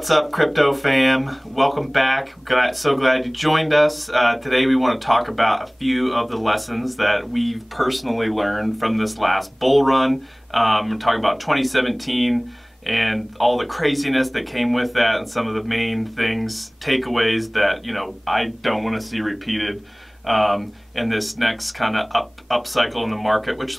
What's up, crypto fam? Welcome back. Glad, so glad you joined us. Uh, today, we want to talk about a few of the lessons that we've personally learned from this last bull run. Um, we're talking about 2017 and all the craziness that came with that, and some of the main things, takeaways that you know I don't want to see repeated um, in this next kind of up up cycle in the market, which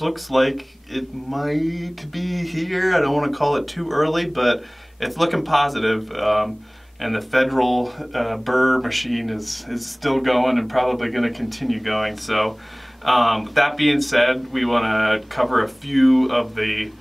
looks like it might be here. I don't want to call it too early, but it's looking positive. Um, and the federal uh, Burr machine is, is still going and probably going to continue going. So, um, that being said, we want to cover a few of the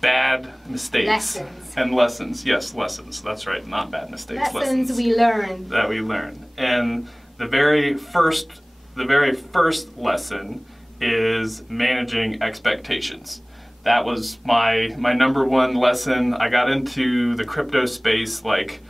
bad mistakes Lessons. and lessons. Yes, lessons. That's right, not bad mistakes. Lessons we learned. that we learned. And the very first, the very first lesson is managing expectations that was my my number one lesson. I got into the crypto space like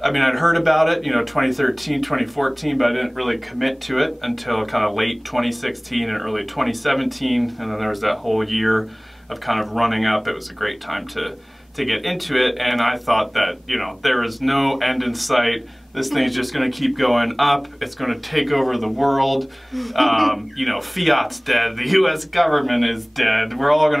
I mean, I'd heard about it, you know, 2013, 2014, but I didn't really commit to it until kind of late 2016 and early 2017. And then there was that whole year of kind of running up. It was a great time to, to get into it. And I thought that, you know, there is no end in sight. This thing's just going to keep going up. It's going to take over the world. Um, you know, fiat's dead. The U.S. government is dead. We're all going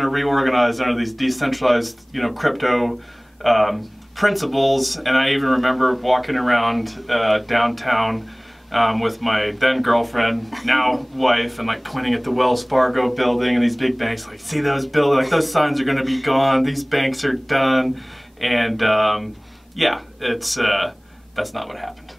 to reorganize under these decentralized, you know, crypto um, principles. And I even remember walking around uh, downtown um, with my then girlfriend, now wife, and like pointing at the Wells Fargo building and these big banks. Like, see those buildings? Like those signs are going to be gone. These banks are done. And um, yeah, it's. Uh, that's not what happened.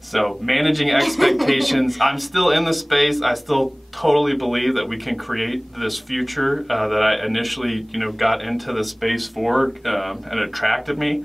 So managing expectations, I'm still in the space. I still totally believe that we can create this future uh, that I initially, you know, got into the space for um, and attracted me.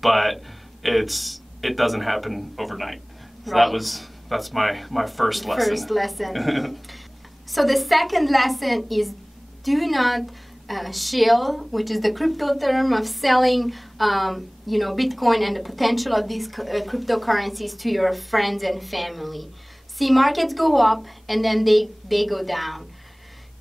But it's it doesn't happen overnight. So Right. that was that's my my first lesson. First lesson. so the second lesson is do not uh, shill, which is the crypto term of selling, um, you know, Bitcoin and the potential of these uh, cryptocurrencies to your friends and family. See, markets go up and then they they go down,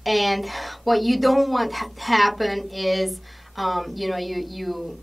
and what you don't want ha- to happen is, um, you know, you you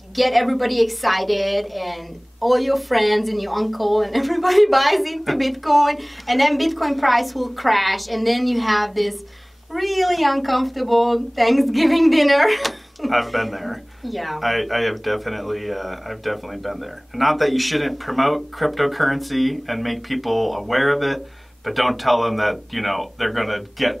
get everybody excited and all your friends and your uncle and everybody buys into Bitcoin and then Bitcoin price will crash and then you have this really uncomfortable Thanksgiving dinner. I've been there. yeah. I, I have definitely uh, I've definitely been there. Not that you shouldn't promote cryptocurrency and make people aware of it, but don't tell them that you know they're gonna get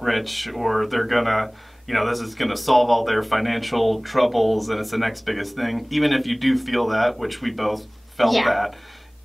rich or they're gonna you know this is gonna solve all their financial troubles and it's the next biggest thing. Even if you do feel that, which we both felt Yeah. that,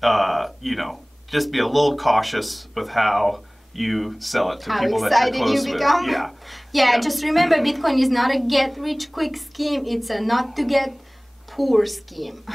uh, you know, just be a little cautious with how you sell it to How people that you're you close with. become. Yeah. yeah, yeah. just remember Bitcoin is not a get rich quick scheme, it's a not to get poor scheme.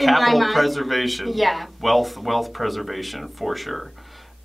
Capital preservation Yeah. wealth wealth preservation for sure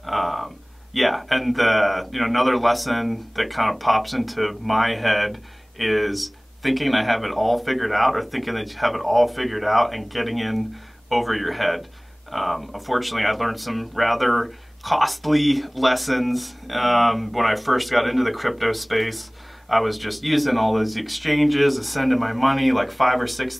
um, yeah and uh, you know another lesson that kind of pops into my head is thinking i have it all figured out or thinking that you have it all figured out and getting in over your head um, unfortunately i learned some rather costly lessons um, when i first got into the crypto space I was just using all those exchanges, sending my money like five or six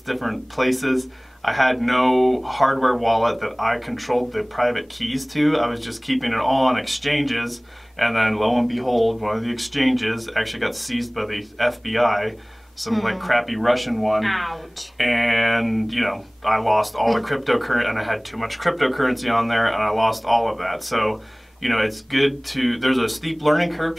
different places. I had no hardware wallet that I controlled the private keys to. I was just keeping it all on exchanges. And then lo and behold, one of the exchanges actually got seized by the FBI, some like crappy Russian one Ouch. and you know I lost all the cryptocurrency and I had too much cryptocurrency on there and I lost all of that. So you know it's good to there's a steep learning curve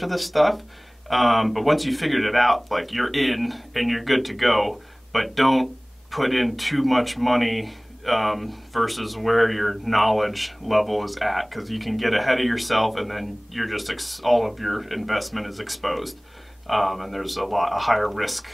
to this stuff, um, but once you figured it out, like you're in and you're good to go. But don't put in too much money um, versus where your knowledge level is at because you can get ahead of yourself and then you're just ex- all of your investment is exposed um, and there's a lot a higher risk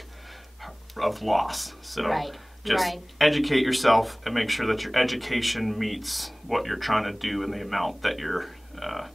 of loss. So Right, just right. educate yourself and make sure that your education meets what you're trying to do and the amount that you're uh,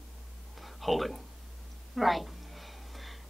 holding. Right.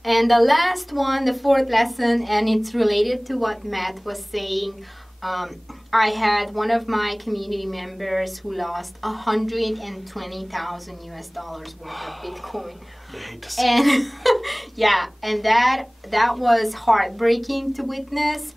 And the last one, the fourth lesson, and it's related to what Matt was saying. Um, I had one of my community members who lost 120,000 US dollars worth of Bitcoin. I hate to see And yeah, and that that was heartbreaking to witness.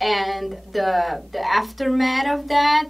and the the aftermath of that.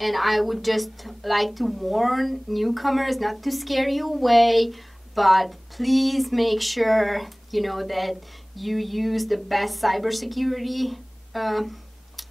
And I would just like to warn newcomers not to scare you away, but please make sure you know that you use the best cybersecurity uh,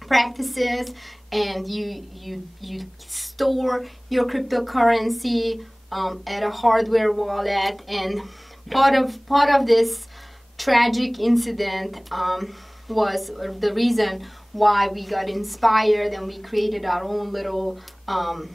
practices and you you you store your cryptocurrency um, at a hardware wallet. And part of part of this tragic incident um, was the reason why we got inspired and we created our own little um,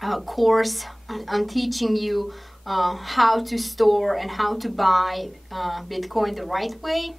uh, course on, on, teaching you uh, how to store and how to buy uh, Bitcoin the right way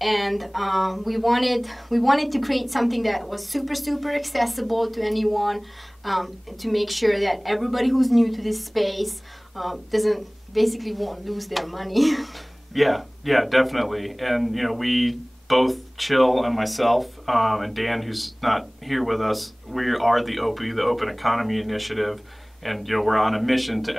and um, we wanted we wanted to create something that was super super accessible to anyone um, to make sure that everybody who's new to this space um, doesn't basically won't lose their money. Yeah yeah definitely. And you know we both chill and myself um, and dan who's not here with us we are the OpEI, the open economy initiative. And you know we're on a mission to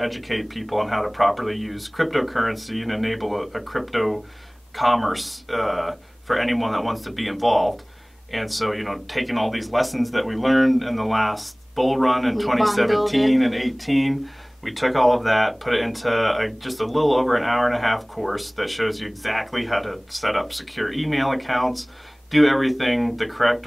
educate people on how to properly use cryptocurrency and enable a, a crypto commerce uh, for anyone that wants to be involved. And so, you know, taking all these lessons that we learned in the last bull run in we 2017 and 18, we took all of that, put it into a, just a little over an hour and a half course that shows you exactly how to set up secure email accounts, do everything the correct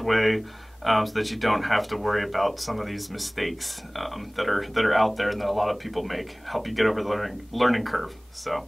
way. Um, so that you don't have to worry about some of these mistakes um, that are that are out there and that a lot of people make. Help you get over the learning learning curve. So,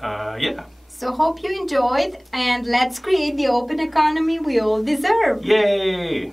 uh, yeah. So hope you enjoyed and let's create the open economy we all deserve. Yay!